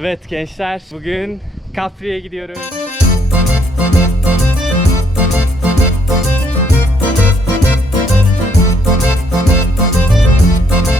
Evet gençler bugün Capri'ye gidiyorum.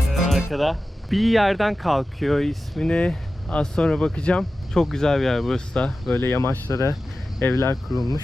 Ee, Arkada bir yerden kalkıyor ismini az sonra bakacağım. Çok güzel bir yer burası da. Böyle yamaçlara evler kurulmuş.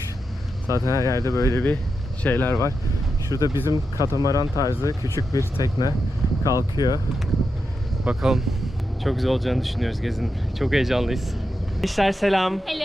Zaten her yerde böyle bir şeyler var. Şurada bizim katamaran tarzı küçük bir tekne kalkıyor. Bakalım. Çok güzel olacağını düşünüyoruz gezinin. Çok heyecanlıyız. İşler selam. Hello,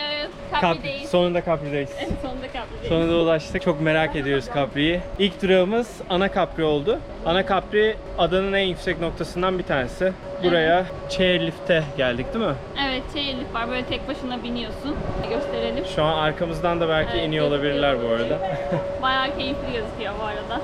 Kap- Capri'deyiz. sonunda Capri'deyiz. Sonunda Capri'deyiz. Sonunda ulaştık. Çok merak ediyoruz Capri'yi. İlk durağımız Ana Capri oldu. Ana Capri adanın en yüksek noktasından bir tanesi. Buraya chairlift'e geldik değil mi? Evet, elif var. Böyle tek başına biniyorsun. Gösterelim. Şu an arkamızdan da belki Evet, iniyor olabilirler bu arada. Bayağı keyifli gözüküyor bu arada.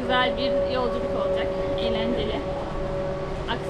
Güzel bir yolculuk olacak.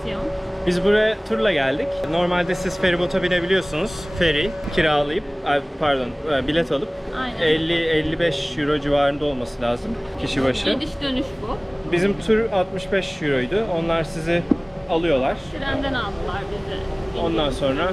Eğlenceli. Aksiyon. Biz buraya turla geldik. Normalde siz feribota binebiliyorsunuz. Feri kiralayıp, ay, pardon, e, bilet alıp Aynen. 50-55 euro civarında olması lazım kişi başı. Gidiş dönüş bu. Bizim tur 65 euroydu. Onlar sizi alıyorlar. Trenden aldılar bizi. Ondan sonra?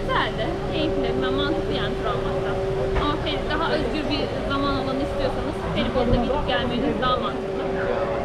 Güzeldi. Keyifli. Ben mantıklı yani tur almaktan. Ama feri, daha özgür bir zaman alanı istiyorsanız feribotla gidip gelmeniz daha mantıklı.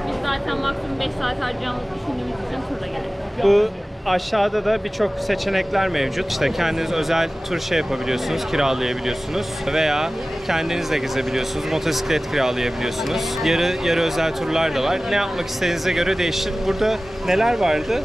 Biz zaten maksimum 5 saat harcayacağımızı düşündüğümüz için turla geldik. Bu aşağıda da birçok seçenekler mevcut. İşte kendiniz özel tur şey yapabiliyorsunuz, kiralayabiliyorsunuz veya kendiniz de gezebiliyorsunuz, motosiklet kiralayabiliyorsunuz. Yarı yarı özel turlar da var. Ne yapmak istediğinize göre değişir. Burada neler vardı?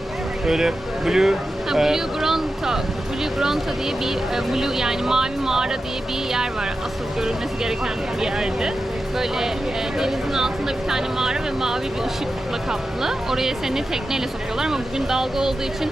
Böyle blue Ha, e, Blue Grotto, Blue Grotto diye bir e, Blue yani mavi mağara diye bir yer var. Asıl görülmesi gereken bir yerdi. Böyle e, denizin altında bir tane mağara ve mavi bir ışıkla kaplı. Oraya seni tekneyle sokuyorlar ama bugün dalga olduğu için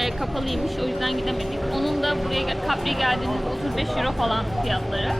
e, kapalıymış. O yüzden gidemedik. Onun da buraya Capri geldiğinizde 35 euro falan fiyatları.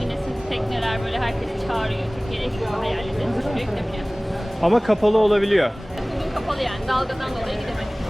Yine siz tekneler böyle herkes çağırıyor. Gibi hayalleriniz. Buraya gidebiliyorsunuz. ama kapalı olabiliyor. Bugün kapalı yani. Dalgadan dolayı gidemedik.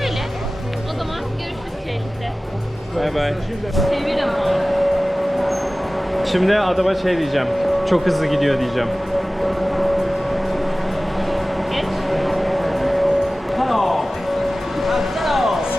Öyle. O zaman görüşürüz şeylikte. Bay bay. Seviyorum. Şimdi adama şey diyeceğim. Çok hızlı gidiyor diyeceğim. Geç.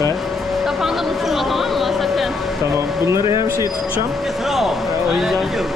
Ben Kafandan uçurma tamam mı? Sakın. Tamam. Bunları her şeyi tutacağım. Ee, O yüzden diyemiyorum.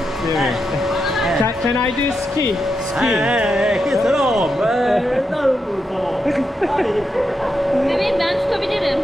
Can, can I do ski? Ski. Bebeğim ben tutabilirim.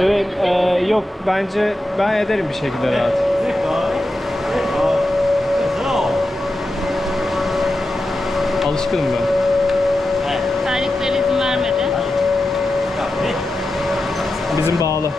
Evet, e, yok bence ben ederim bir şekilde rahat. Alışkınım ben. Terlikler izin vermedi. Bizim bağlı.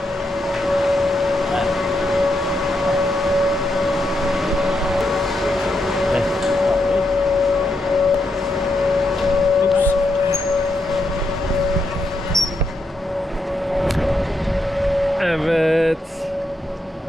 Evet.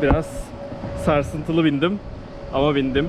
Biraz sarsıntılı bindim. Ama bindim.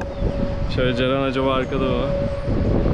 Şöyle Ceren acaba arkada mı?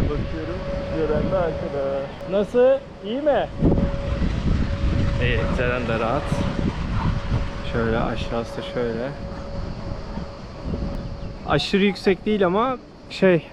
Bakıyorum. Ceren de arkada. Nasıl? İyi mi? İyi. Ceren de rahat. Şöyle aşağısı şöyle. Aşırı yüksek değil ama şey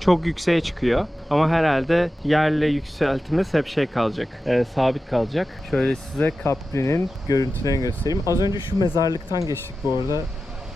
çok yükseğe çıkıyor. Ama herhalde yerle yükseltimiz hep şey kalacak. e, sabit kalacak. Şöyle size Capri'nin görüntülerini göstereyim. Az önce şu mezarlıktan geçtik bu arada.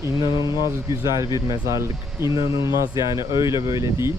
İnanılmaz güzel bir mezarlık. İnanılmaz yani öyle böyle değil.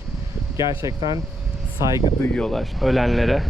Gerçekten saygı duyuyorlar ölenlere.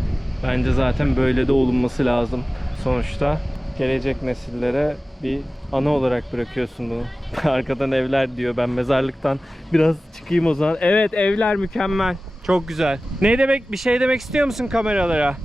Bence zaten böyle de olunması lazım. Sonuçta gelecek nesillere bir ana olarak bırakıyorsun bunu. Arkadan evler diyor. Ben mezarlıktan biraz çıkayım o zaman. Evet evler mükemmel. Çok güzel. Ne demek bir şey demek istiyor musun kameralara?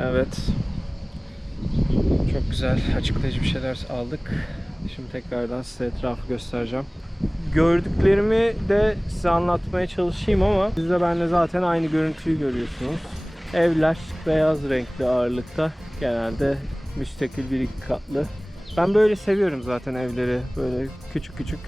Evet. Çok güzel açıklayıcı bir şeyler aldık. Şimdi tekrardan size etrafı göstereceğim. Gördüklerimi de size anlatmaya çalışayım ama siz de benimle zaten aynı görüntüyü görüyorsunuz. Evler beyaz renkli ağırlıkta. Genelde müstakil bir iki katlı. Ben böyle seviyorum zaten evleri. Böyle küçük küçük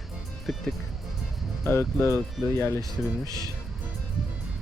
tık tık aralıklı aralıklı yerleştirilmiş.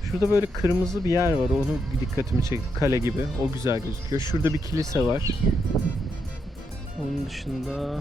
Şurada böyle kırmızı bir yer var. Onu dikkatimi çekti. Kale gibi. O güzel gözüküyor. Şurada bir kilise var. Onun dışında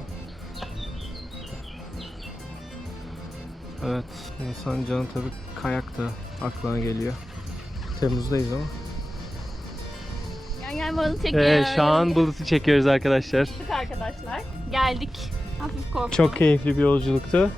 Evet, insan canı tabii kayak da aklına geliyor. Temmuz'dayız ama. Balık Evet, çekiyoruz. şu an bulutu çekiyoruz arkadaşlar. Geldik arkadaşlar. Geldik. Hafif korktum. Çok keyifli bir yolculuktu.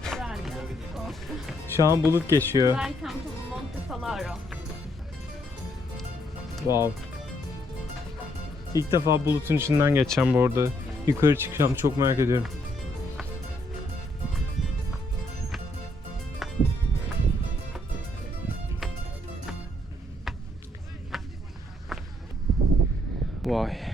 Şu an bulut geçiyor. Welcome to Monte Salaro. Wow. İlk defa bulutun içinden geçeceğim bu arada. Yukarı çıkacağım çok merak ediyorum.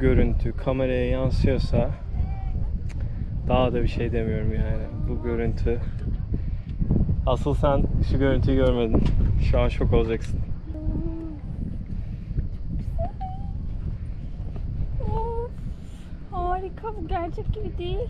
Görüntü kameraya yansıyorsa daha da bir şey demiyorum yani. Bu görüntü Asıl sen şu görüntüyü görmedin. Şu an şok olacaksın. Of, harika bu gerçek gibi değil.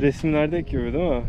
Resimlerdeki gibi değil mi?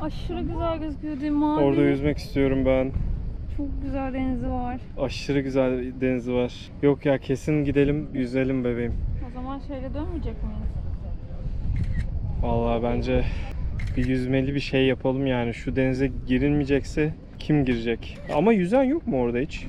Aşırı güzel gözüküyor değil mi? Orada yüzmek istiyorum ben. Çok güzel denizi var. Aşırı güzel denizi var. Yok ya kesin gidelim yüzelim bebeğim. O zaman şeyle dönmeyecek miyiz? Vallahi bence bir yüzmeli bir şey yapalım yani. Şu denize girilmeyecekse kim girecek? Ama yüzen yok mu orada hiç?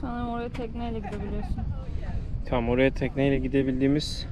Sanırım oraya tekneyle gidebiliyorsun. Tamam oraya tekneyle gidebildiğimiz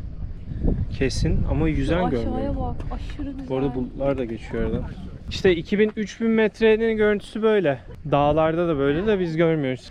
kesin ama yüzen Aşağıya görmüyorum. bak aşırı güzel. Bu arada bulutlar da geçiyor oradan. İşte 2000-3000 metrenin görüntüsü böyle. Dağlarda da böyle de biz görmüyoruz.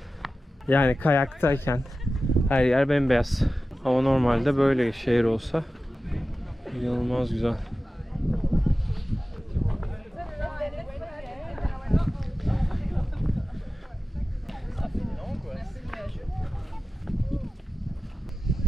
Yani kayaktayken her yer bembeyaz. Ama normalde böyle şehir olsa inanılmaz güzel.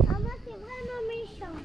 Ama c'est vraiment méchant.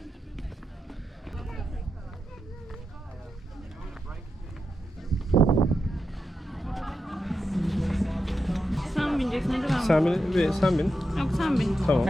Sen bineceksin hadi ben Sen bin, sen bin. Yok sen bin. Tamam.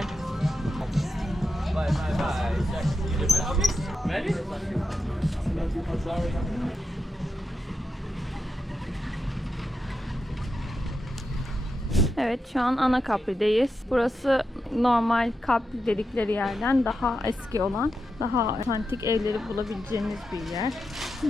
Evet şu an ana Capri'deyiz. Burası normal Capri dedikleri yerden daha eski olan, daha antik evleri bulabileceğiniz bir yer.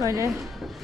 Böyle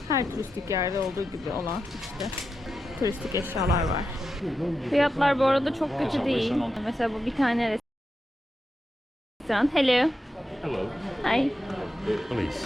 her turistik yerde olduğu gibi olan işte turistik eşyalar var. Fiyatlar bu arada çok kötü değil. Mesela bu bir tane restoran. Hello. Hello, Hi. police.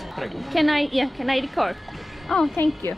Can I yeah, can I record? Oh, thank you.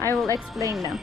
I will explain them.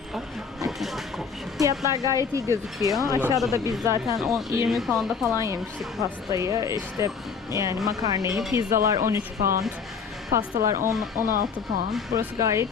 Fiyatlar gayet iyi gözüküyor. Aşağıda da biz zaten 10 20 pound'a falan yemiştik pastayı. İşte yani makarnayı. Pizzalar 13 pound. Pastalar 10 16 pound. Burası gayet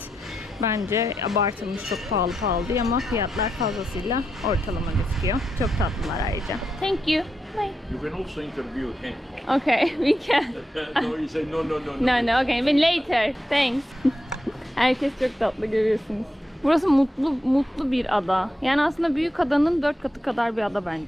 bence abartılmış çok pahalı pahalı değil ama fiyatlar fazlasıyla ortalama gözüküyor. Çok tatlılar ayrıca. Thank you. Bye. You can also interview him. Okay, we can. no, you say no, no, no, No no okay but later. Thanks. Herkes çok tatlı görüyorsunuz. Burası mutlu mutlu bir ada. Yani aslında büyük adanın dört katı kadar bir ada bence.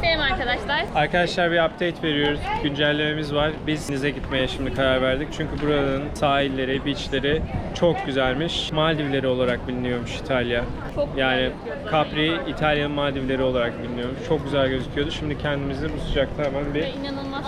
Selam arkadaşlar. Arkadaşlar bir update veriyoruz. Güncellememiz var. Biz denize gitmeye şimdi karar verdik. Çünkü buranın sahilleri, beachleri çok güzelmiş. Maldivleri olarak biliniyormuş İtalya. Çok Yani. Capri İtalya'nın Maldivleri olarak biliniyormuş. Çok güzel gözüküyordu. Şimdi kendimizi bu sıcakta hemen bir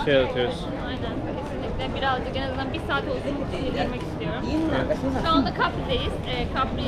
şey atıyoruz. Aynen kesinlikle. Birazcık en azından bir saat olsun girmek istiyorum. Şu anda Capri'deyiz. Ee, Capri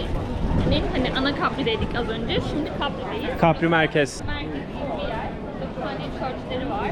ne hani ana Capri'deydik az önce. Şimdi Capri'deyiz. Capri merkez Merkez bir yer. Burada bir tane churchleri var.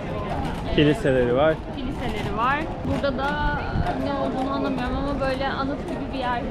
Ee, kiliseleri var. kiliseleri var. Burada da ne olduğunu anlamıyorum ama böyle anıt gibi bir yer de.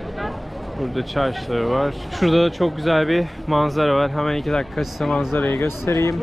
Burada çarşıları var. Şurada da çok güzel bir manzara var. Hemen iki dakika size manzarayı göstereyim.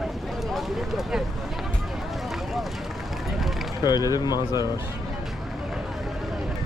Şöyle de bir manzara var.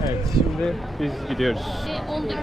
Evet şimdi biz gidiyoruz. Ve 10 dakika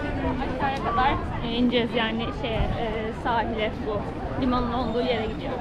aşağıya kadar e, ineceğiz yani şeye, e, sahile bu limanın olduğu yere gidiyoruz.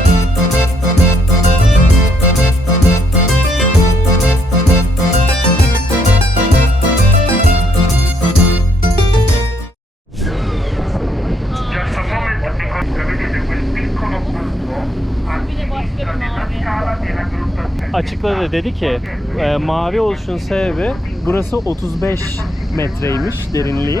Dedi ki e, mavi oluşun sebebi burası 35 metreymiş derinliği.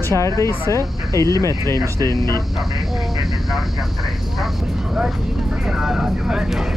İçeride ise 50 metreymiş derinliği.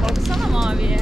Baksana maviye.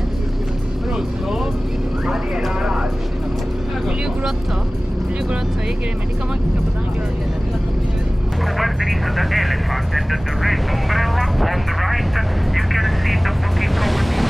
Blue Grotto. Blue Grotto'ya giremedik ama kapıdan gördük.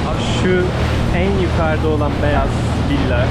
Abi Şu en yukarıda olan beyaz villa,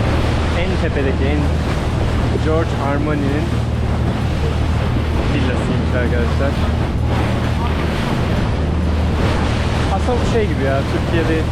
en tepedeki en George Armani'nin villasıymış arkadaşlar. Aslında bu şey gibi ya, Türkiye'de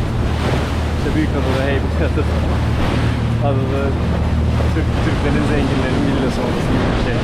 işte büyük adada, Heybeliada'da adada Türk, Türklerin, zenginlerin villası olması gibi bir şey.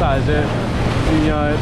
Sadece dünyaya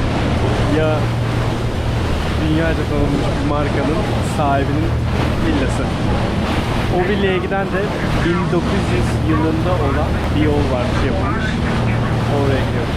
dünyaca tanınmış bir markanın sahibinin villası. O villaya giden de 1900 yılında olan bir yol var yapılmış. Oraya gidiyoruz.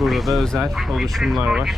Burada da özel oluşumlar var.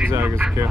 Güzel gözüküyor.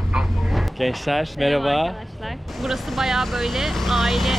Gençler merhaba. arkadaşlar. Burası bayağı böyle aile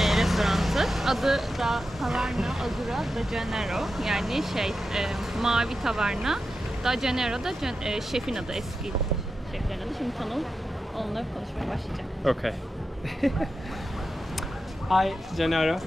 e, restoranı. Adı da Taverna Azura da Janeiro. Yani şey e, mavi taverna. Da Janeiro da e, şefin adı eski şeflerin adı. Şimdi Tanıl onunla konuşmaya başlayacak. Okay. Hi, Gennaro.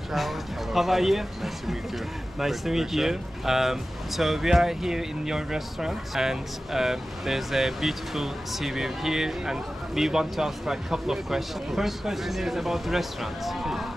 How are you? Nice to meet you. Nice to meet you. Um, so we are here in your restaurant, and um, there's a beautiful sea view here, and we want to ask like a couple of questions. First question is about the restaurant.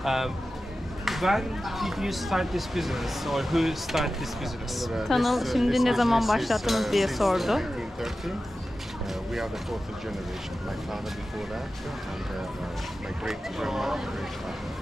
Um, when did you start this business, or who started this business? Tanıl uh, şimdi ne zaman başlattınız uh, diye sordu. uh, 1930. We are the fourth generation. My father before that, and uh, my great grandmother.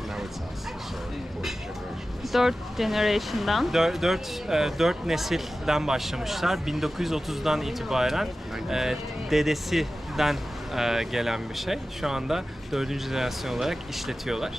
Now it's us. So fourth generation. 4 generation'dan. Dört, dört, e, dört nesilden başlamışlar. 1930'dan itibaren e, dedesinden e, gelen bir şey. Şu anda dördüncü jenerasyon olarak işletiyorlar.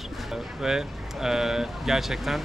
E, Ve e, gerçekten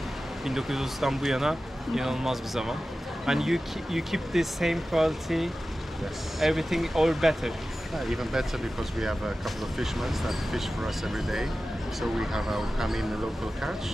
1930'dan bu yana inanılmaz bir zaman. And you keep, you keep the same quality, Yes. everything or better. Uh, even better because we have a couple of fishermen that fish for us every day. So we have our come in local catch.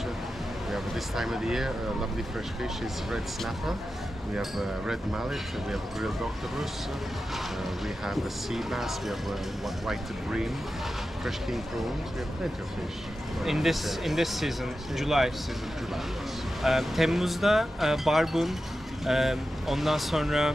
We have this time of the year uh, lovely fresh fish is red snapper. We have uh, red mallet. uh, We have grilled octopus. Uh, we have a sea bass. We have uh, wh- white bream, fresh king prawns. We have plenty of fish. In this in this season, July season. E, Temmuz'da e, barbun, e, ondan sonra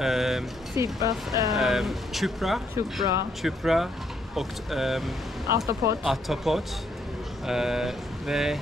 e, Sibas, e, um, çupra, Çupra, çupra, okt, e, Ahtapot, ahtapot e, ve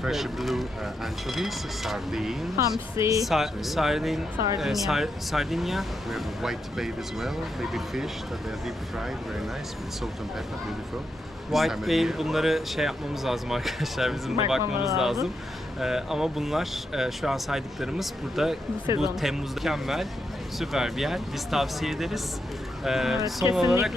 Fresh blue uh, anchovies, sardines. Hamsi, sa, sardin, Sardinya. e, sar, sardinya. We have white babe as well, baby fish that they are deep fried, very nice with salt and pepper, beautiful. This time White of the Whale year. bunları şey yapmamız lazım arkadaşlar. Bizim de Bakmamız bakmamız lazım. lazım. E, ama bunlar e, şu an saydıklarımız burada Bu sezon. bu Temmuz'da mükemmel, süper bir yer. Biz tavsiye ederiz. E, Evet, son olarak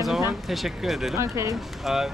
o zaman teşekkür edelim. okay. Uh,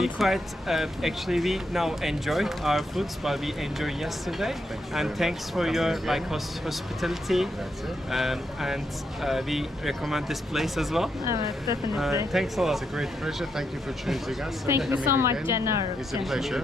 We quite uh, actually we now enjoy our foods, but we enjoyed yesterday. and very thanks for your like hos- hospitality. Um, and uh, we recommend this place as well. Evet, Uh, definitely. thanks a lot. It's a great pleasure. Thank you for choosing us. and Thank you so much. Gennaro. It's a Thank pleasure.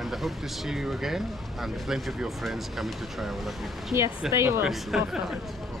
And I hope to see you again and plenty of your friends coming to try our lovely kitchen. Yes, they will.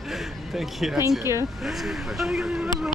Thank you. Thank it. you. That's a pleasure.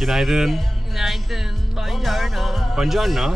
Günaydın. Günaydın, buongiorno. Buongiorno.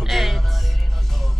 Bugün Evet,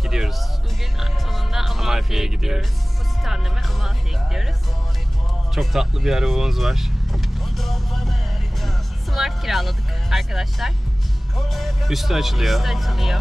gidiyoruz. bugün sonunda Amalfi'ye gidiyoruz. gidiyoruz. Positanneme Amalfi'ye gidiyoruz. Çok tatlı bir arabamız var. Arkadaşlar. Üstü açılıyor. Üstü açılıyor.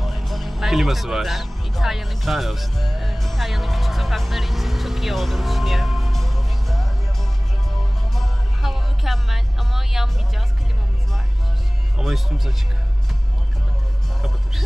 Bence Kliması çok var. güzel. İtalya'nın küçük, Sağ olsun. evet, İtalya'nın küçük sokakları için çok iyi olduğunu düşünüyorum. Hava mükemmel ama yanmayacağız. Klimamız var. Ama üstümüz açık. Kapatırız.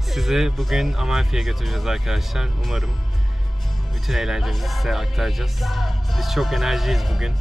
Sizi bugün Amalfi'ye götüreceğiz arkadaşlar. Umarım bütün eğlencemizi size aktaracağız. Biz çok enerjiyiz bugün.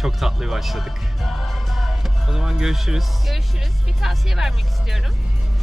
Çok tatlı başladık. O zaman görüşürüz. Görüşürüz. Bir tavsiye vermek istiyorum.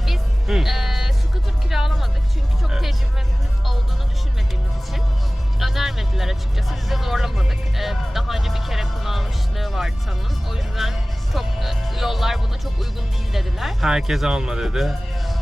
Biz Hı. eee scooter kiralamadık çünkü çok Evet. tecrübemiz olduğunu düşünmediğimiz için önermediler açıkçası. Biz de zorlamadık. Eee, daha önce bir kere kullanmışlığı vardı sanırım. O yüzden çok e, yollar buna çok uygun değil dediler. Herkes alma dedi.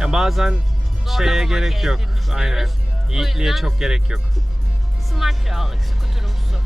Yani bazen şeye Zorlamamak gerek yok. Aynen. Yiğitliğe çok gerek yok. Smart kiraladık scooterumsu.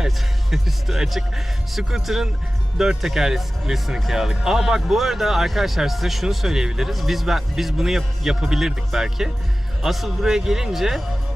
Evet. Üstü açık. Scooter'ın dört tekerleklisini kiraladık. Aa bak bu arada arkadaşlar size şunu söyleyebiliriz. Biz ben, biz bunu yap- yapabilirdik belki. Asıl buraya gelince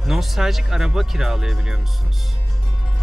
nostaljik araba kiralayabiliyor musunuz?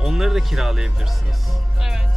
Onları da kiralayabilirsiniz. Evet.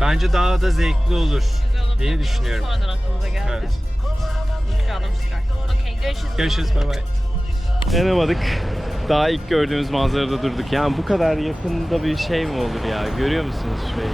Bence daha da zevkli olur diye düşünüyorum. Sonradan aklımıza geldi. Evet. Kiralamıştık artık. Okey görüşürüz. Görüşürüz bay bay. Dayanamadık. Daha ilk gördüğümüz manzarada durduk. Yani bu kadar yakında bir şey mi olur ya? Görüyor musunuz şurayı?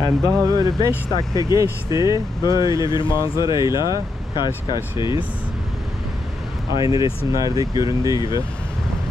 Yani daha böyle 5 dakika geçti. Böyle bir manzarayla karşı karşıyayız. Aynı resimlerde göründüğü gibi.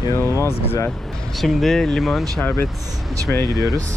İnanılmaz güzel. Şimdi limon şerbet içmeye gidiyoruz.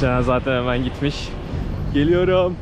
Can zaten hemen gitmiş. Geliyorum.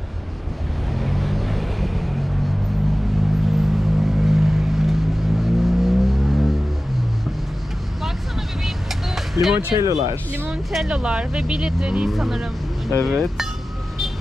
Limoncello'lar. Limoncello'lar ve 1 litre değil sanırım. Evet.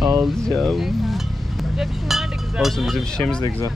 Alacağım. Ve şunlar da güzel. Olsun bizim şişemiz de güzel.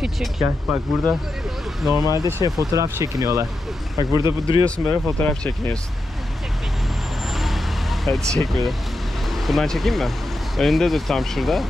Küçük. Gel bak burada normalde şey fotoğraf çekiniyorlar. Bak burada bu duruyorsun böyle fotoğraf çekiniyorsun. Hadi çek böyle. Bundan çekeyim mi? Önünde dur tam şurada.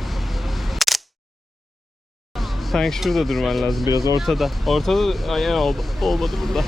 Sanki şurada durman lazım biraz ortada. Ortada ay oldu, olmadı burada.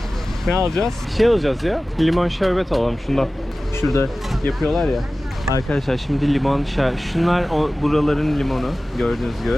Ne alacağız? Şey alacağız ya. Limon şerbet alalım şundan. Şurada yapıyorlar ya. Arkadaşlar şimdi limon şer şunlar o buraların limonu gördüğünüz gibi.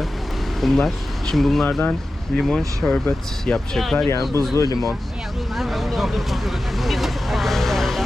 Bunlar. Şimdi bunlardan limon şerbet yapacaklar yani buzlu limon.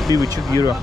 Bir buçuk euro.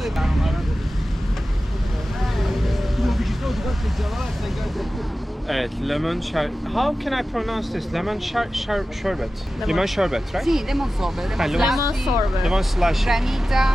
Evet, lemon şer... How can I pronounce this? Lemon şer... şer... şerbet. Lemon şerbet, right? Sì, lemon sorbet, lemon, Ah, lemon- Lemon sorbet. Lemon slash. granita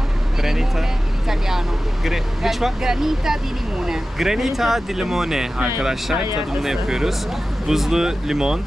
Granita. in italiano. Gre... Which one? Granita di limone. Granita di limone arkadaşlar İtalyan tadımını yapıyoruz. Buzlu limon.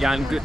Yani gr-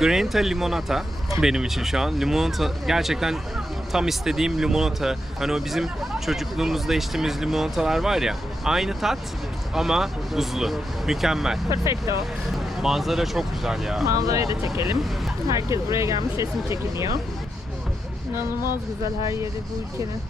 granita limonata benim için şu an. Limonata gerçekten tam istediğim limonata. Hani o bizim çocukluğumuzda içtiğimiz limonatalar var ya. Aynı tat ama buzlu. Mükemmel. Perfecto. Manzara çok güzel ya. Manzarayı da çekelim. Herkes buraya gelmiş resim çekiniyor. İnanılmaz güzel her yeri bu ülkenin.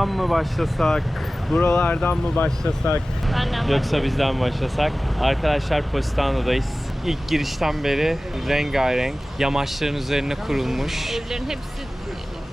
Şuralardan mı başlasak? Buralardan mı başlasak? Benden Yoksa bizden mi başlasak? Arkadaşlar Positano'dayız. İlk girişten beri rengarenk yamaçların üzerine kurulmuş. Evlerin hepsi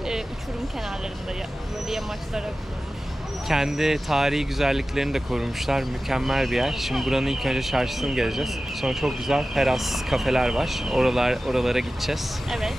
e, uçurum kenarlarında ya, böyle yamaçlara kurulmuş. Kendi tarihi güzelliklerini de korumuşlar. Mükemmel bir yer. Şimdi buranın ilk önce çarşısını gezeceğiz. Sonra çok güzel teras kafeler var. Oralar oralara gideceğiz. Evet.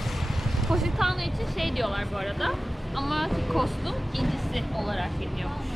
Positano için şey diyorlar bu arada. Ama kostum incisi olarak biliniyormuş.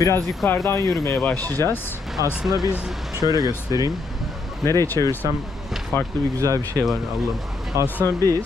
Biraz yukarıdan yürümeye başlayacağız. Aslında biz şöyle göstereyim. Nereye çevirsem farklı bir güzel bir şey var Allah'ım. Aslında biz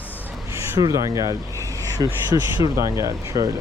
şuradan geldik. Şu şu şuradan geldik şöyle.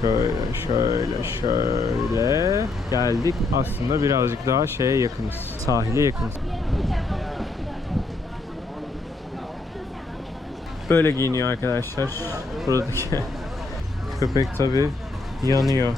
Şöyle şöyle şöyle geldik. Aslında birazcık daha şeye yakınız. Sahile yakınız. Böyle giyiniyor arkadaşlar. Buradaki köpek tabi yanıyor.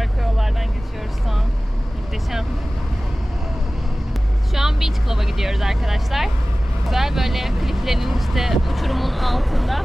Arka yollardan geçiyoruz şu an. Muhteşem. Şu an Beach Club'a gidiyoruz arkadaşlar. Güzel böyle kliflerin işte uçurumun altında.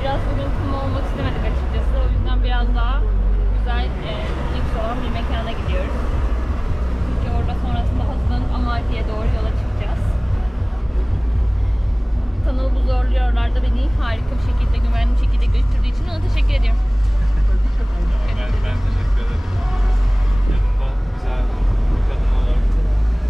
Biraz bugün kum olmak istemedik açıkçası. O yüzden biraz daha güzel, e, lüks olan bir mekana gidiyoruz. Çünkü orada sonrasında hazır harika bir şekilde, güvenli bir şekilde götürdüğü için ona teşekkür ediyorum. Ben, ben teşekkür ederim. Yanında güzel bir kadın olarak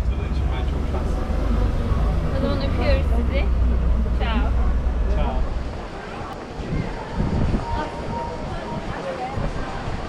tanıdığın için ben çok şanslıyım. O zaman öpüyoruz sizi. Ciao. Ciao.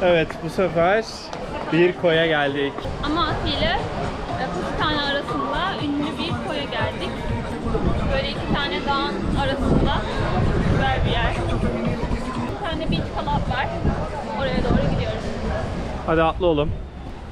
Evet bu sefer bir koya geldik. Amalfi ile e, Positano arasında iki tane dağın arasında güzel bir yer. Bir tane beach club var. Oraya doğru gidiyoruz. Hadi atla oğlum.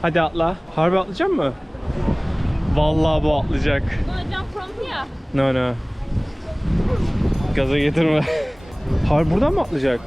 Hadi atla. Harbi atlayacak mı? Vallahi bu atlayacak. Gonna jump from here. No no. Gaza getirme. Harbi buradan mı atlayacak?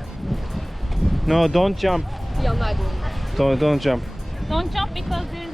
No don't jump. Don't, don't jump. Don't jump because there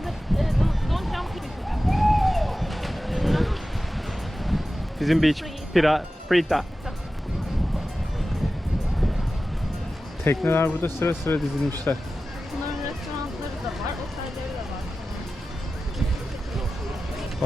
Bizim beach pira, prita. Tekneler burada sıra sıra dizilmişler. Bunların restoranları da var, otelleri de var.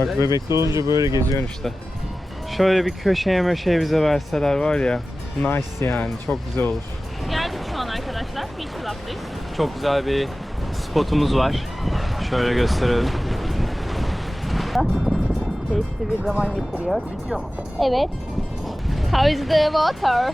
Bak bebekli olunca böyle geziyorsun işte. Şöyle bir köşeye möşeye bize verseler var ya. Nice yani. Çok güzel olur. Geldik şu an arkadaşlar. Beach Club'dayız. Çok güzel bir spotumuz var. Şöyle gösterelim. Keyifli bir zaman geçiriyor. Evet. How is the water?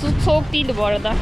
Su soğuk değildi bu arada.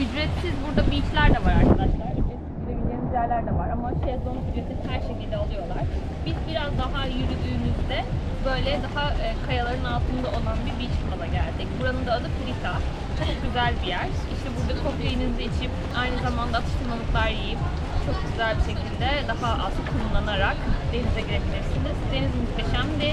Ücretsiz burada beachler de var arkadaşlar. Ücretsiz girebileceğiniz yerler de var ama şezlong ücreti her şekilde alıyorlar. Biz biraz daha yürüdüğümüzde böyle daha e, kayaların altında olan bir beach club'a geldik. Buranın da adı Prita. Çok güzel bir yer. İşte burada kokteylinizi içip aynı zamanda atıştırmalıklar yiyip çok güzel bir şekilde daha az kumlanarak denize girebilirsiniz. Deniz muhteşemdi.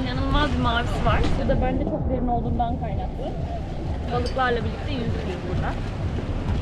İnanılmaz bir mavisi var. Bu da bence çok derin olduğundan kaynaklı. Balıklarla birlikte yüzüyoruz burada.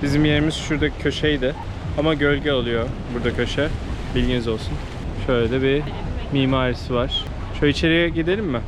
Bizim yerimiz şurada köşeydi. Ama gölge oluyor burada köşe. Bilginiz olsun. Şöyle de bir mimarisi var. Şöyle içeriye gidelim mi?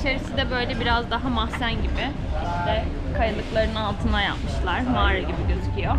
İçerisi de böyle biraz daha mahzen gibi. İşte kayalıkların altına yapmışlar. Mağara gibi gözüküyor.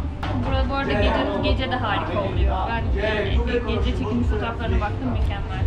Burada bu arada gece, gece de harika oluyor. Ben yani gece çekilmiş fotoğraflarına baktım mükemmel.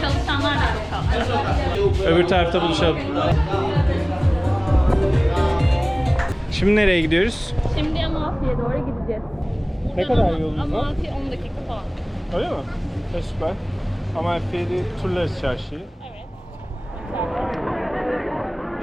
Çalışanlar da çok tatlı. Öbür tarafta buluşalım. Şimdi nereye gidiyoruz? Şimdi Amalfi'ye doğru gideceğiz. Ne kadar yolumuz var? Amalfi 10 dakika falan. Öyle mi? E, süper. Ama Efe'yi turlarız çarşıyı. Evet.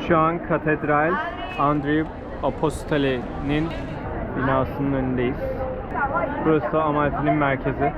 Şu an Katedral Andrei Apostoli'nin binasının önündeyiz. Burası Amalfi'nin merkezi.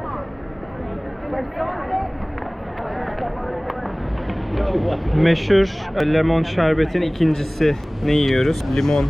Meşhur lemon şerbetin ikincisi ne yiyoruz? Limon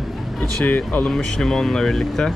içi alınmış limonla birlikte.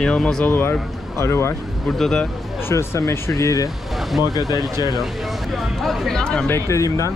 İnanılmaz alı var, arı var. Burada da şurası da meşhur yeri. Moga del Gelo. Yani beklediğimden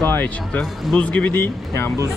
daha iyi çıktı. Buz gibi değil. Yani buz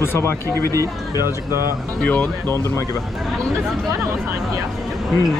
bu sabahki gibi değil. Birazcık daha yoğun dondurma gibi. Bunda süt var ama sanki ya. Hmm,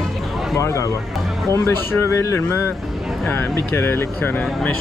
var galiba. 15 lira verilir mi? Yani bir kerelik hani meş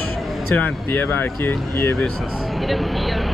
trend diye belki yiyebilirsiniz. Birim yiyorum.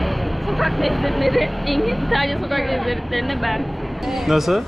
Sokak lezzetleri, İngiliz İtalya sokak lezzetlerine ben. Nasıl?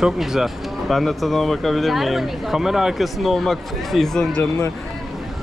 Çok mu güzel? Ben de tadına bakabilir miyim? Kamera arkasında olmak insanın canını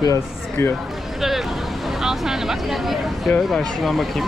biraz sıkıyor. Al sen de bak. Ya ben şuradan bakayım.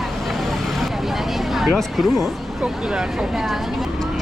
Biraz kuru mu? Çok güzel, çok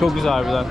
Çok güzel harbiden.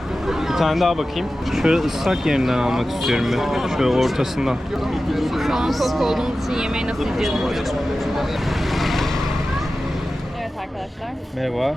Bir tane daha bakayım. Şöyle ıslak yerinden almak istiyorum ben. Şöyle ortasından. Şu an çok olduğumuz için yemeği nasıl yiyeceğiz? Evet arkadaşlar, Merhaba.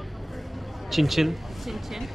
Çin çin. Çin Çin.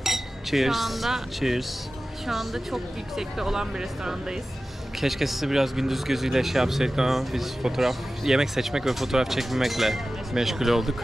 Cheers. Şu anda- Cheers. Şu anda çok yüksekte olan bir restorandayız. Keşke sizi biraz gündüz gözüyle şey yapsaydık ama biz fotoğraf, yemek seçmek ve fotoğraf çekmemekle meşgul olduk.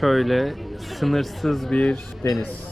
Şöyle sınırsız bir deniz.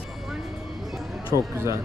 Çok güzel.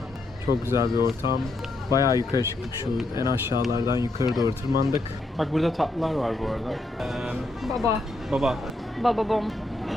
Çok güzel bir ortam. Bayağı yukarı çıktık şu en aşağılardan yukarı doğru tırmandık. Bak burada tatlılar var bu arada. Ee, Baba. baba. Baba bom.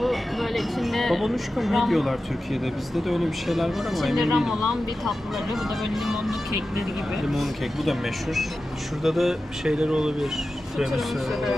Bu böyle içinde Babanuşka mı ram- ne diyorlar Türkiye'de? Bizde de öyle bir şeyler var ama içinde emin ram değilim. olan bir tatlıları. Bu da böyle limonlu kekleri gibi. Limon kek bu da meşhur. Şurada da şeyler olabilir. Tiramisu olabilir.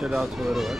Gelatoları var.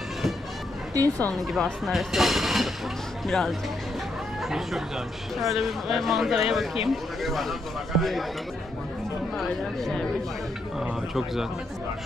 Düğün salonu gibi aslında restoran. Birazcık. Burası çok güzelmiş. Şöyle bir manzaraya bakayım. Böyle şeymiş. Aa, çok güzel.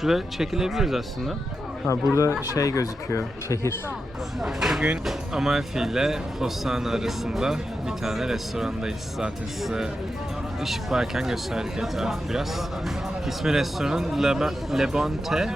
Şurada çekilebiliriz aslında. Ha burada şey gözüküyor. Şehir. Bugün Amalfi ile Postane arasında bir tane restorandayız. Zaten size ışık varken gösterdik etrafı biraz. İsmi restoranın Leba- Levante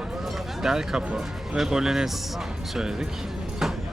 del Capo ve Bolognese söyledik.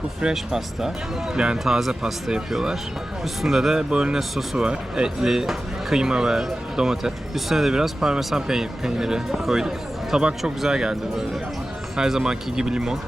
Bu fresh pasta. Yani taze pasta yapıyorlar. Üstünde de bolognese sosu var. Etli, kıyma ve domates. Üstüne de biraz parmesan peyn- peyniri koyduk. Tabak çok güzel geldi böyle. Her zamanki gibi limon.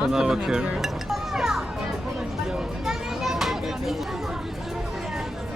Tadına bakıyorum.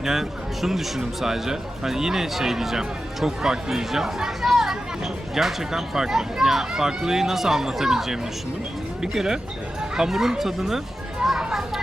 Yani şunu düşündüm sadece. Hani yine şey diyeceğim. Çok farklı diyeceğim. Gerçekten farklı. Yani farklılığı nasıl anlatabileceğimi düşündüm. Bir kere hamurun tadını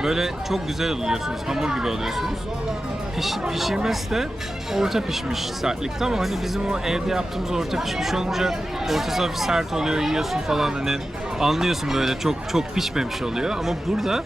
böyle çok güzel alıyorsunuz. Hamur gibi alıyorsunuz. Piş, pişirmesi de orta pişmiş sertlikte ama hani bizim o evde yaptığımız orta pişmiş olunca ortası hafif sert oluyor yiyorsun falan hani anlıyorsun böyle çok çok pişmemiş oluyor ama burada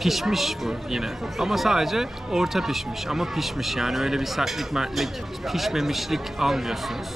pişmiş bu yine ama sadece orta pişmiş ama pişmiş yani öyle bir sertlik mertlik pişmemişlik almıyorsunuz.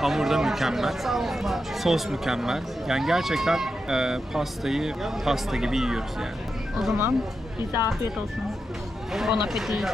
Hamur da mükemmel. Sos mükemmel. Yani gerçekten e, pastayı pasta gibi yiyoruz yani. O zaman bize afiyet olsun. Bon appetit.